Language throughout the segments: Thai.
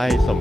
ไร่สม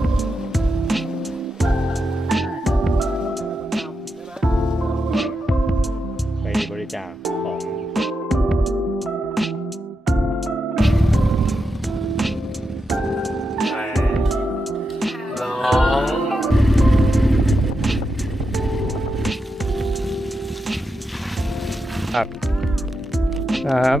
ครับ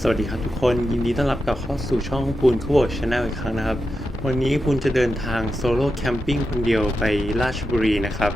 สวัสดีครับทุกคนยินดีต้อนรับกลับเข้าสู่ช่องปูนคูโบชาแนลอีกครั้งนะครับ วันนี้ปูนจะเดินทางโซโล่แคมปิ้งคนเดียวไปราชบุรีนะครับ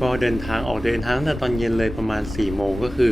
ก็เดินทางออกเดินทางตั้งแต่ตอนเย็นเลยประมาณ4ี่โมงก็คือ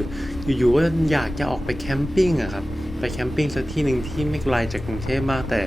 อยู่ๆก็อยากจะออกไปแคมปิ้งอะครับไปแคมปิ้งสักที่หนึ่งที่ไม่ไกลจากกรุงเทพมากแต่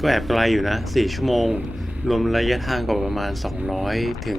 ก็แอบไกลอยู่นะ4ชั่วโมง รวมระยะทางก็ประมาณ 200 ถึง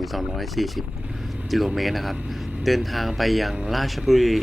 240 กิโลเมตรนะครับ เดินทางไปยังราชบุรี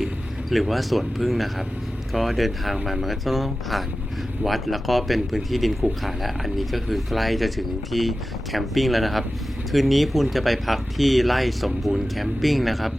หรือว่าสวนพึ่งนะครับ ก็เดินทางมามันก็ต้องผ่านวัดแล้วก็เป็นพื้นที่ดินขรุขระและอันนี้ก็คือใกล้จะถึงที่แคมปิ้งแล้วนะครับ คืนนี้พุนจะไปพักที่ไร่สมบูรณ์แคมปิ้งนะครับ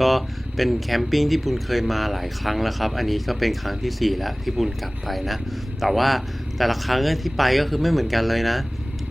ก็เป็นแคมปิ้งที่ปุณเคยมาหลายครั้งแล้วครับ อันนี้ก็เป็นครั้งที่ 4 แล้วที่ปุณกลับไปนะ แต่ว่าแต่ละครั้งที่ไปก็คือไม่เหมือนกันเลยนะ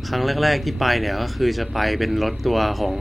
ครั้งแรก ๆ ที่ไปเนี่ยก็คือจะไปเป็นรถตัวของ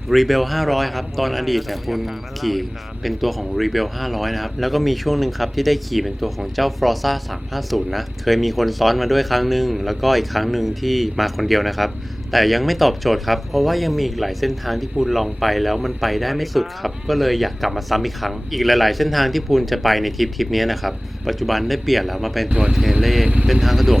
Rebel 500 ครับ ตอนอดีตแต่ยปุณขี่เป็นตัวของ Rebel 500 นะครับ แล้วก็มีช่วงหนึ่งครับที่ได้ขี่เป็นตัวของเจ้า Forza 350 นะ เคยมีคนซ้อนมาด้วยครั้งหนึ่งแล้วก็อีกครั้งหนึ่งที่มาคนเดียวนะครับ แต่ยังไม่ตอบโจทย์ครับ เพราะว่ายังมีอีกหลายเส้นทางที่พูนลองไปแล้วมันไปได้ไม่สุดครับ ก็เลยอยากกลับมาซ้ำอีกครั้ง อีกหลาย ๆ เส้นทางที่พูนจะไปในทริปทริปนี้นะครับ ปัจจุบันได้เปลี่ยนแล้วมาเป็นตัวเทเลเป็นทางสะดวก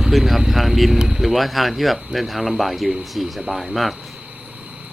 ขึ้นครับ ทางดิน หรือว่าทางที่แบบเดินทางลำบากยืนขี่สบายมาก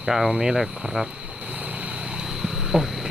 กลางตรงนี้แหละครับ โอเค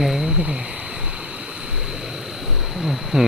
อื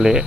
เละ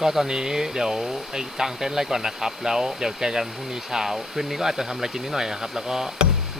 ก็ตอนนี้เดี๋ยวไปกางเต็นท์อะไรก่อนนะครับ แล้วเดี๋ยวเจอกันพรุ่งนี้เช้าคืนนี้ก็อาจจะทำอะไรกินนิดหน่อยนะครับ แล้วก็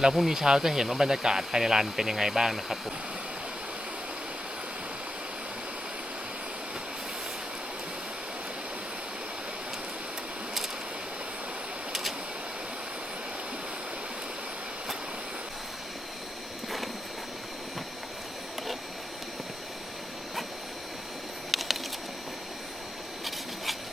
แล้วพรุ่งนี้เช้าจะเห็นว่าบรรยากาศภายในร้านเป็นยังไงบ้างนะครับผม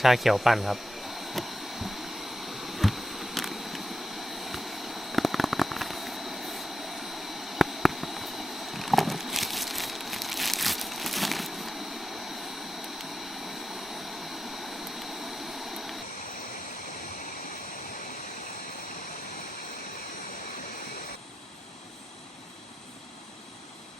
ชาเขียวปั่นครับ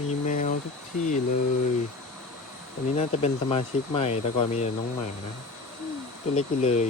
มีแมว ทุกที่เลย อันนี้น่าจะเป็นสมาชิกใหม่ แต่ก่อนมีแต่น้องหมานะ ตัวเล็กอยู่เลย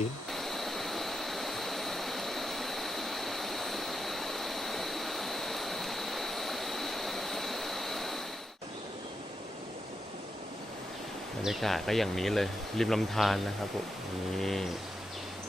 บรรยากาศก็อย่างนี้เลย ริมลำธารนะครับผมนี่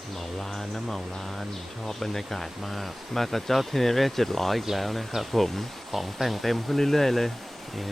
เหมาลานนะเหมาลานชอบบรรยากาศมาก มากับเจ้าเทเนเร่700 อีกแล้วนะครับผมของแต่งเต็มขึ้นเรื่อย ๆ เลย นี่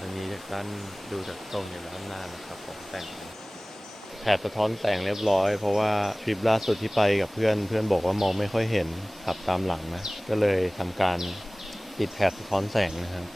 อันนี้จากด้านดูจากตรงอย่ด้านหน้านะครับของแต่งแถบสะท้อนแสงเรียบร้อย เพราะว่าทริปล่าสุดที่ไปกับเพื่อนเพื่อนบอกว่ามองไม่ค่อยเห็นขับตามหลังนะ ก็เลยทำการติดแถบสะท้อนแสงนะครับ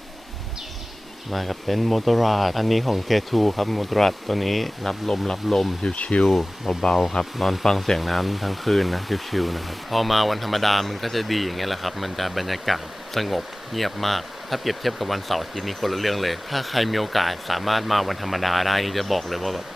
มากับเต็นท์มอเตอร์ราดอันนี้ของ K2 ครับมอเตอร์ราดตัวนี้รับลมรับลมชิวๆเบาๆครับ นอนฟังเสียงน้ำทั้งคืนนะชิวๆนะครับ พอมาวันธรรมดามันก็จะดีอย่างเงี้ยแหละครับ มันจะบรรยากาศสงบเงียบมากถ้าเปรียบเทียบกับวันเสาร์อาทิตย์นี้คนละเรื่องเลย ถ้าใครมีโอกาสสามารถมาวันธรรมดาได้นี่จะบอกเลยว่าแบบ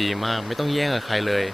ดีมากไม่ต้องแย่งกับใครเลย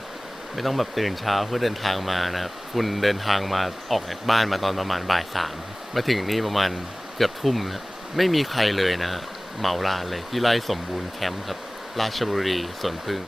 ไม่ต้องแบบตื่นเช้าเพื่อเดินทางมานะครับคุณเดินทางมาออกจากบ้านมาตอนประมาณบ่ายสามมาถึงนี่ประมาณเกือบทุ่มนะ ไม่มีใครเลยนะฮะเหมาลานเลยที่ไร่สมบูรณ์แคมป์ครับ ราชบุรีสวนพึ่ง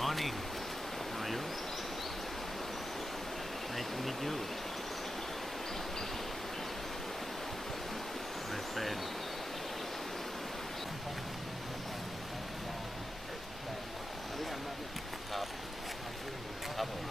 Morning How are you Nice to meet you My friend ครับ ครับผม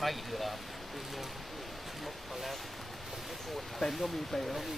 มากี่เดือนแล้วครับเต็นท์ก็มีเปรย์ก็มี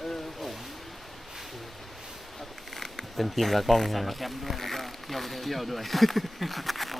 เออผมเป็นทีมละกล้องใช่ไหมมาแคมป์ด้วยแล้วก็เที่ยวไปด้วยเที่ยวด้วย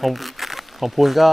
ของของพูนก็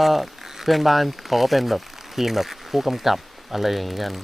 เพื่อนบ้านเขาก็เป็นแบบทีมแบบผู้กำกับอะไรอย่างนี้กัน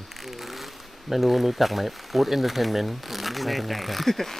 ไม่รู้รู้จักไหม Food Entertainment ผมไม่แน่ใจ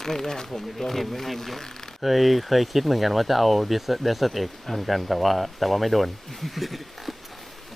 ไม่แน่ผมตัวผมไม่แน่เยอะเคยเคยคิดเหมือนกันว่าจะเอา Desert Desert X เหมือนกันแต่ว่าแต่ว่าไม่โดน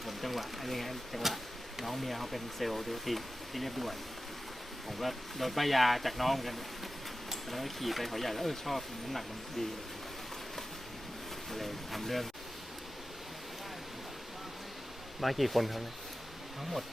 ผมจังหวะอะไรเงี้ยจังหวะน้องเมียเขาเป็นเซลล์ดูติที่เรียบด่วน ผมก็ โดนป้ายยาจากน้องเหมือนกันแล้วก็ขี่ไปเขาใหญ่แล้วเออชอบน้ำหนักมันดีก็เลยทำเรื่อง มากี่คนครับเนี่ยทั้งหมด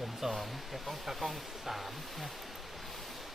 ผมสองแกกล้องตากล้องสามนะ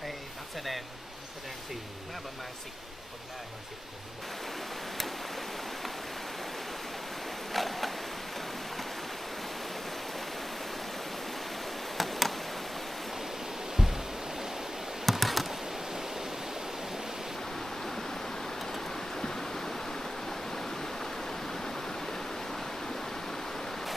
ไอ้นักแสดงนักแสดงสี่น่าประมาณสิบคนได้ประมาณสิบคนสง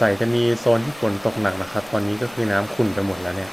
สัยจะมีโซนที่ฝนตกหนักนะครับ ตอนนี้ก็คือน้ำขุ่นไปหมดแล้วเนี่ย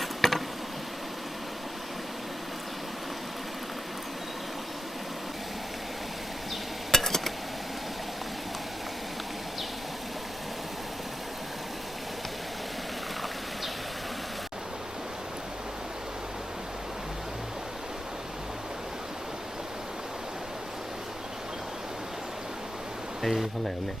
เท่าไหร่ครับเนี่ย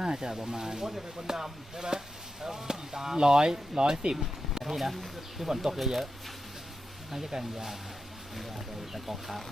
น่าจะประมาณคนจะเป็นคนนำใช่ไหมแล้วผมขี่ตามร้อยร้อยสิบนะพี่นะที่ฝนตกเยอะๆน่าจะกันยากันยาไปตะกองค้าม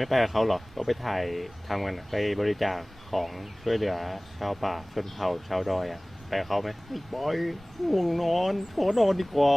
ไม่ไปกับเขาหรอก็ไปถ่ายทำกันไปบริจาคของช่วยเหลือชาวป่าชนเผ่าชาวดอยอะไปกับเขาไหมไม่บอยง่วงนอนขอนอนดีกว่า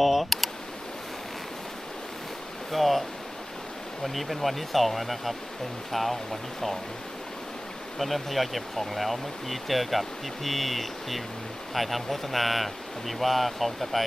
ก็วันนี้เป็นวันที่สองแล้วนะครับ เป็นเช้าของวันที่สองก็เริ่มทยอยเก็บของแล้ว เมื่อกี้เจอกับพี่ๆทีม ถ่ายทำโฆษณาพอดีว่าเขาจะไป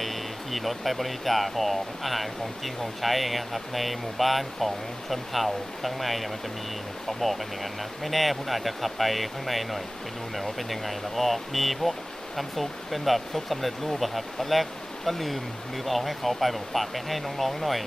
ขี่รถไปบริจาคของอาหารของกินของใช้อย่างเงี้ยครับในหมู่บ้านของชนเผ่าข้างในเนี่ยมันจะมีเขาบอกกันอย่างนั้นนะไม่แน่คุณอาจจะขับไปข้างในหน่อย ไปดูหน่อยว่าเป็นยังไง แล้วก็มีพวกน้ำซุปเป็นแบบซุปสำเร็จรูปอะครับตอนแรกก็ลืมลืมเอาให้เขาไปแบบฝากไปให้น้องๆหน่อย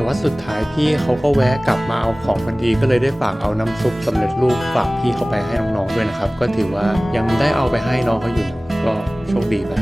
แต่ว่าสุดท้ายพี่เขาก็แวะกลับมาเอาของพอดีก็เลยได้ฝากเอาน้ำซุปสำเร็จรูปฝากพี่เขาไปให้น้องๆด้วยนะครับ ก็ถือว่ายังได้เอาไปให้น้องเขาอยู่นะก็โชคดีไป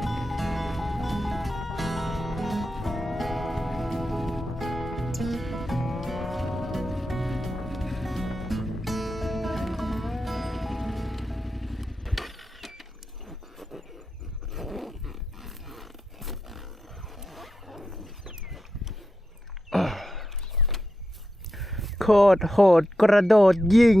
ตรโหดกระโดดยิง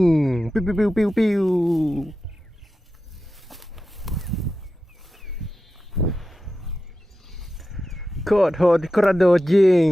ปิ้วปิ้วปิ้วปิ้วโคตรโหดกระโดดยิง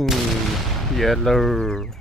เยอเลย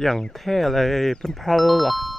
อย่างเท่เลยเป็นเพล่ะ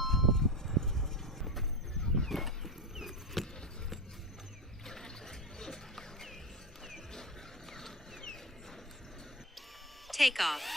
ร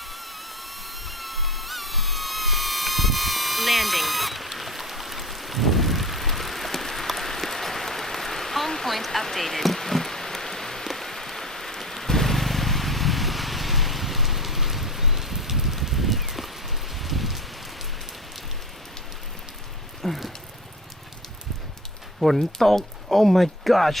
ฝนตก โอ้ my gosh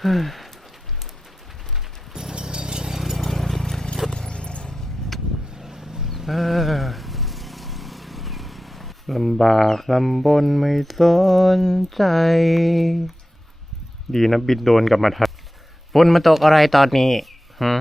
เฮ้ยเอ้อลำบากลำบนไม่สนใจ ดีนะบิดโดนกลับมาทันฝนมาตกอะไรตอนนี้ฮะ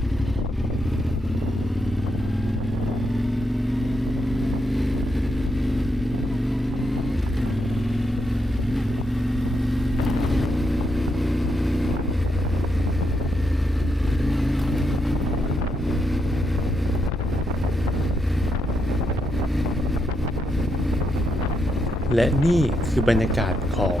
และนี่คือบรรยากาศของ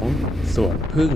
สวนพึ่ง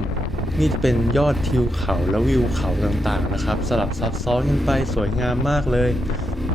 นี่จะเป็นยอดทิวเขาและวิวเขาต่างๆนะครับ สลับซับซ้อนกันไปสวยงามมากเลย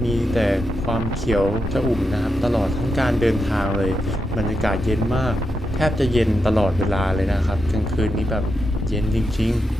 มีแต่ความเขียวจะอุ่มนะครับ ตลอดทั้งการเดินทางเลย บรรยากาศเย็นมาก แทบจะเย็นตลอดเวลาเลยนะครับกลางคืนนี้แบบเย็นจริง ๆ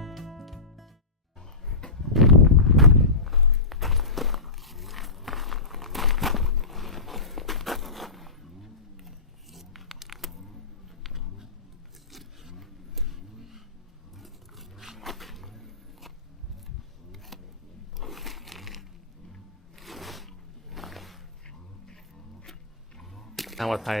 ทางปลอดภัย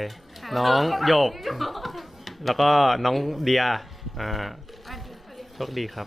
น้องโยก แล้วก็น้องเดียอ่าโชคดีครับ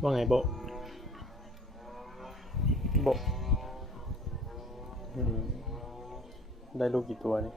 ว่าไงโบะโบะอืมได้ลูกกี่ตัวนี่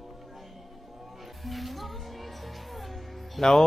แล้ว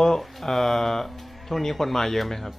เอ่อช่วงนี้คนมาเยอะไหมครับ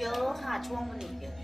เยอะค่ะ ช่วงวันหยุดเยอะถ้า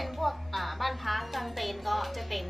เป็นพวกอ่าบ้านพักกลางเต็นท์ก็จะเป็น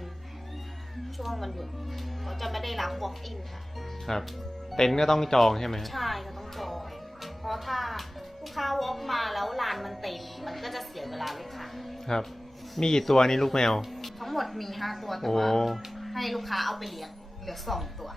ช่วงวันหยุดเขาจะไม่ได้รับ walk in ค่ะ ครับ เต็นท์ก็ต้องจองใช่ไหมฮะใช่ก็ต้องจองเพราะถ้าลูกค้า walk มาแล้วลานมันเต็ม มันก็จะเสียเวลาลูกค้าครับ มีกี่ตัวนี่ลูกแมว ทั้งหมดมี5ตัวแต่โอ้ว่าให้ลูกค้าเอาไปเลี้ยงเหลือสองตัว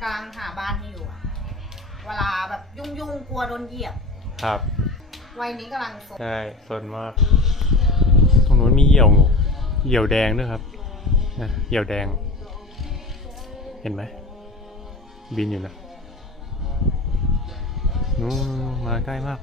กำลังหาบ้านให้อยู่อะเวลาแบบยุ่งยุ่งๆกลัวโดนเหยียบ ครับ วัยนี้กำลังสดใช่สนมาก ตรงนู้นมีเหยี่ยวงูเหยี่ยวแดงด้วยครับนะเหยี่ยวแดง เห็นไหม บินอยู่นะนู้นมาใกล้มาก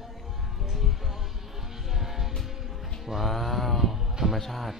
ว้าว ธรรมชาติ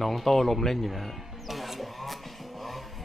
น้องโตลมเล่นอยู่นะฮะห้องน้ำเลย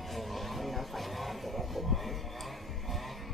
เออห้องน้ำใส่น้ำแต่ว่าผม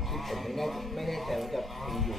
ที่ผมไม่แน่ไม่แน่ใจว่าจะมีอยู่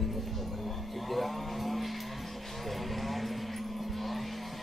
ตรงไหนผมมันคิดเยอะ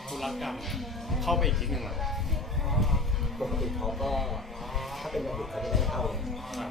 ธุรกรรมเข้าไปอีกทีหนึ่งเหรอปกติเขาก็ ถ้าเป็นวันหยุดเขาจะได้เข้า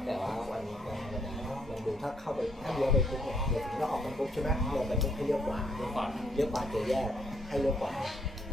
แต่ว่าวันนี้ก็วันนี้ลองดูถ้าเข้าไปถ้าเลี้ยวไปปุ๊บเนี่ยเดี๋ยวถึงเราออกกันปุ๊บใช่ไหมเลงไปปุ๊บให้เลี้ยวขวาเรื่องก่อนเลี้ยวขวาเจอแยกให้เลี้ยวขวา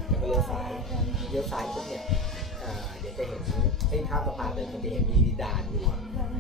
แล้วก็เลี้ยวซ้ายเลี้ยวซ้ายปุ๊บเนี่ยเดี๋ยวจะเห็นเส้นข้ามสะพานเลยมันจะเห็นมีด่านอยู่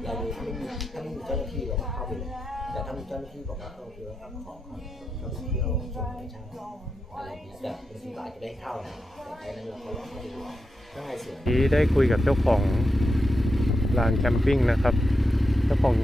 เราดูถ้าไม่มีถ้าไม่มีเจ้าหน้าที่เราก็เข้าไปเลย แต่ถ้ามีเจ้าหน้าที่บอกว่าโอเคว่าขอขอเข้าไปเที่ยวชมธรรมชาติอะไรอย่างเงี้ยแต่บางทีเราอาจจะได้เข้านะแต่แค่นั้นเราก็ลองเข้าไปดูข้างในสวยที่ได้คุยกับเจ้าของลานแคมปิ้งนะครับ เจ้าของ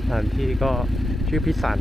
สถานที่ก็ชื่อพิสัน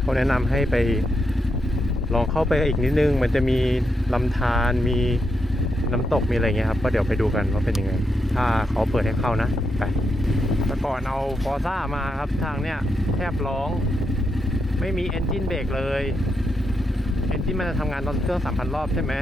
เขาแนะนำให้ไปลองเข้าไปอีกนิดนึง มันจะมีลำธารมีน้ำตกมีอะไรเงี้ยครับ ก็เดี๋ยวไปดูกันว่าเป็นยังไง ถ้าเขาเปิดให้เข้านะ ไปแต่ก่อนเอาฟอซ่ามาครับทางเนี้ย แทบร้อง ไม่มีเอนจินเบรกเลยเอนจินมันจะทำงานตอนเครื่อง 3,000 รอบใช่ไหม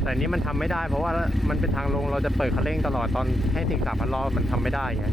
แต่อันนี้มันทำไม่ได้เพราะว่ามันเป็นทางลงเราจะเปิดคันเร่งตลอดตอนให้ถึง 3,000 รอบมันทำไม่ได้ไง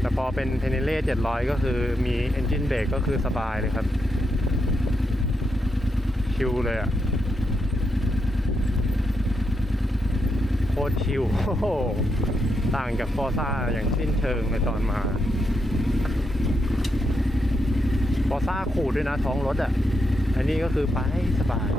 แต่พอเป็นเทเนเล่700 ก็คือมี Engine Brake ก็คือสบายเลยครับ ชิลเลยอะโคตรชิลต่างจากฟอร์ซ่าอย่างสิ้นเชิงเลยตอนมาฟ อร์ซ่าขูดด้วยนะท้องรถอะอันนี้ก็คือไปสบาย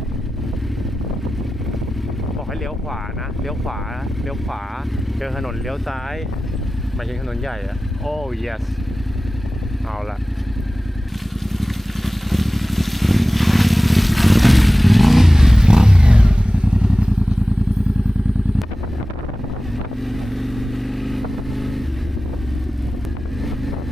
บอกให้เลี้ยวขวานะ เลี้ยวขวา เลี้ยวขวา เจอถนนเลี้ยวซ้าย ไม่ใช่ถนนใหญ่อะโอ้ yes เอาละ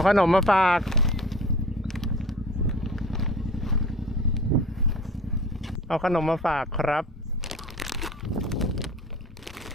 เอาขนมมาฝาก เอาขนมมาฝากครับ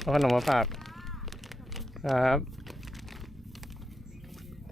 เอาขนมมาฝาก ครับ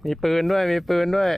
มีปืนด้วย มีปืนด้วย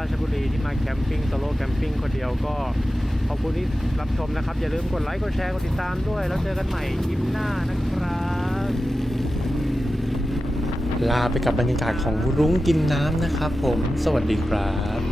ราชบุรีที่มาแคมปิ้งโซโล่แคมปิ้งคนเดียวก็ขอบคุณที่รับชมนะครับ อย่าลืมกดไลค์กดแชร์กดติดตามด้วย แล้วเจอกันใหม่คลิปหน้านะครับลาไปกับบรรยากาศของรุ้งกินน้ำนะครับผมสวัสดีครับ